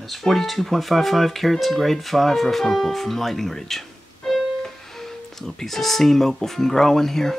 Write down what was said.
And 42.55 carats grade 5 rough opal from Lightning Ridge. This little piece of seam opal from Grawin here.